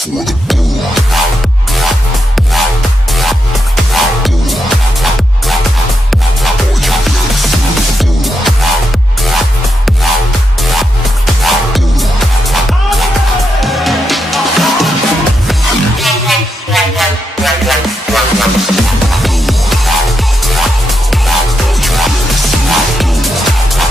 for the boo.